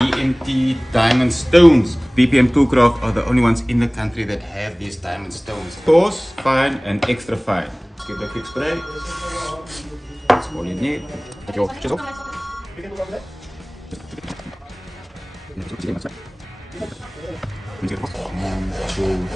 DMT diamond stones. BPM Toolcraft are the only ones in the country that have these diamond stones. Coarse, fine and extra fine. Let's give it a quick spray. That's all you need. Put your chisel. One, two,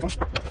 three.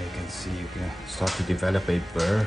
You can see you can start to develop a burr.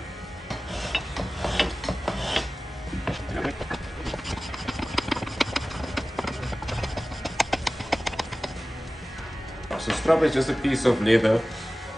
So strap is just a piece of leather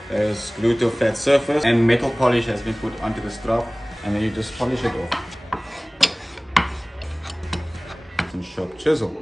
that is glued to a flat surface and metal polish has been put onto the strap and then you just polish it off. Some sharp chisel.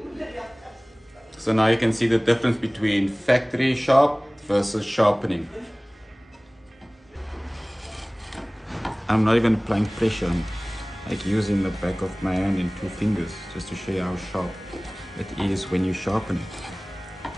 So now you can see the difference between factory sharp versus sharpening. I'm not even applying pressure. I'm like using the back of my hand and two fingers just to show you how sharp it is when you sharpen it.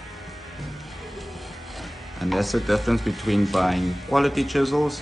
And that's the difference between buying quality chisels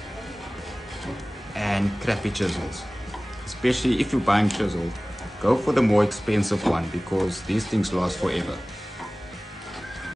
and crappy chisels. Especially if you're buying chisel, go for the more expensive one because these things last forever.